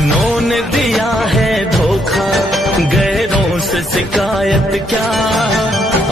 उन्होंने दिया है धोखा। गैरों से शिकायत क्या?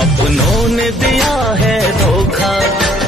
अपनों ने दिया है धोखा।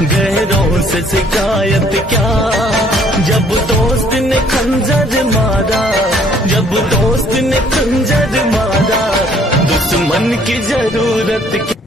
गैरों से शिकायत क्या? जब दोस्त ने खंजर मारा, जब दोस्त ने खंजर मारा, दुश्मन की ज़रूरत क्या?